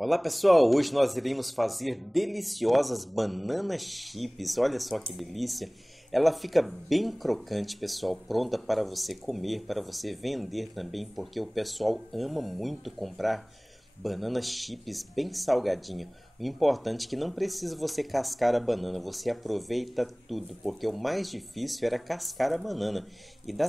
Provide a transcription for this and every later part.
Olá pessoal, hoje nós iremos fazer deliciosas bananas chips. Olha só que delícia! Ela fica bem crocante, pessoal, pronta para você comer, para você vender também, porque o pessoal ama muito comprar banana chips bem salgadinho. O importante é que não precisa você cascar a banana, você aproveita tudo, porque o mais difícil era cascar a banana e dá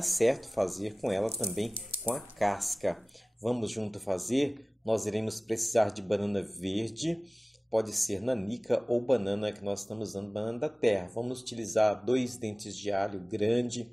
certo fazer com ela também com a casca. Vamos junto fazer? Nós iremos precisar de banana verde, pode ser nanica ou banana que nós estamos usando, banana da terra. Vamos utilizar dois dentes de alho grande.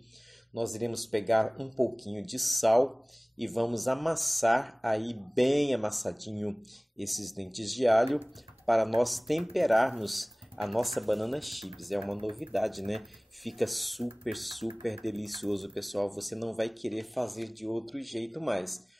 Nós iremos pegar um pouquinho de sal e vamos amassar aí bem amassadinho esses dentes de alho para nós temperarmos a nossa banana chips. É uma novidade, né? Fica super, super delicioso, pessoal. Você não vai querer fazer de outro jeito mais.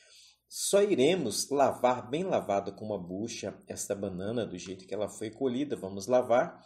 Só iremos lavar bem lavada com uma bucha esta banana do jeito que ela foi colhida. Vamos lavar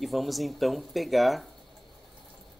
e vamos então pegar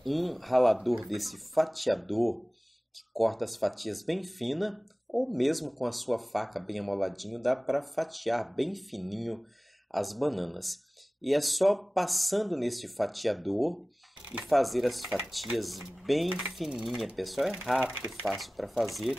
um ralador desse fatiador que corta as fatias bem fina, ou mesmo com a sua faca bem amoladinho, dá para fatiar bem fininho as bananas. E é só passando nesse fatiador e fazer as fatias bem fininha, pessoal. É rápido, fácil para fazer,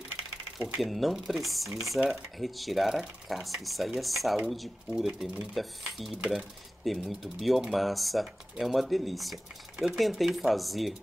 porque não precisa retirar a casca. Isso aí é saúde pura, tem muita fibra, tem muito biomassa, é uma delícia. Eu tentei fazer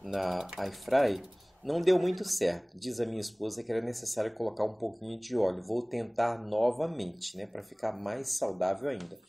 na iFry não deu muito certo. Diz a minha esposa que era necessário colocar um pouquinho de óleo. Vou tentar novamente, né, para ficar mais saudável ainda.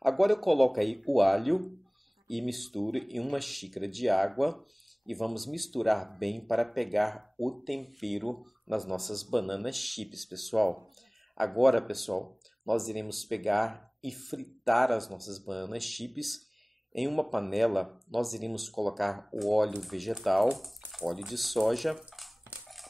Agora eu coloco aí o alho e misturo em uma xícara de água e vamos misturar bem para pegar o tempero nas nossas bananas chips, pessoal. Agora, pessoal, nós iremos pegar e fritar as nossas bananas chips. Em uma panela, nós iremos colocar o óleo vegetal óleo de soja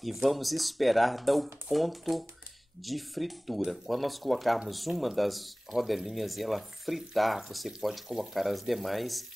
e vamos esperar dar o ponto de fritura. Quando nós colocarmos uma das rodelinhas e ela fritar, você pode colocar as demais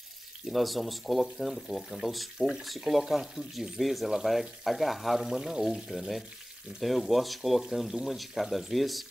e nós vamos colocando, colocando aos poucos. Se colocar tudo de vez, ela vai agarrar uma na outra, né? Então eu gosto de colocando uma de cada vez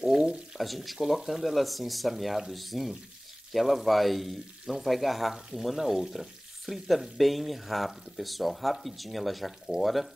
ou a gente colocando ela assim sameadozinho, que ela vai não vai agarrar uma na outra. Frita bem rápido, pessoal. Rapidinho ela já cora.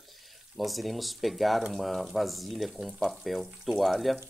Nós iremos pegar uma vasilha com papel toalha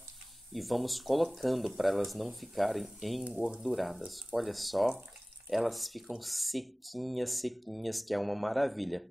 e vamos colocando para elas não ficarem engorduradas. Olha só, elas ficam sequinhas, sequinhas, que é uma maravilha.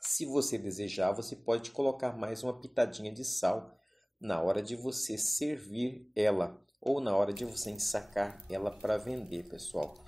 Se você desejar, você pode colocar mais uma pitadinha de sal na hora de você servir ela ou na hora de você ensacar ela para vender, pessoal.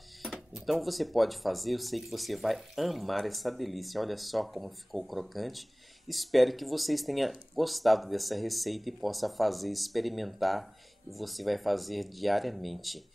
Então você pode fazer, eu sei que você vai amar essa delícia. Olha só como ficou crocante. Espero que vocês tenham gostado dessa receita e possa fazer, experimentar e você vai fazer diariamente.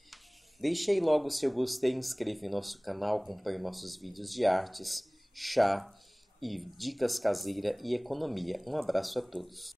Deixe aí logo o seu gostei, inscreva em nosso canal, acompanhe nossos vídeos de artes, chá e dicas caseiras e economia. Um abraço a todos.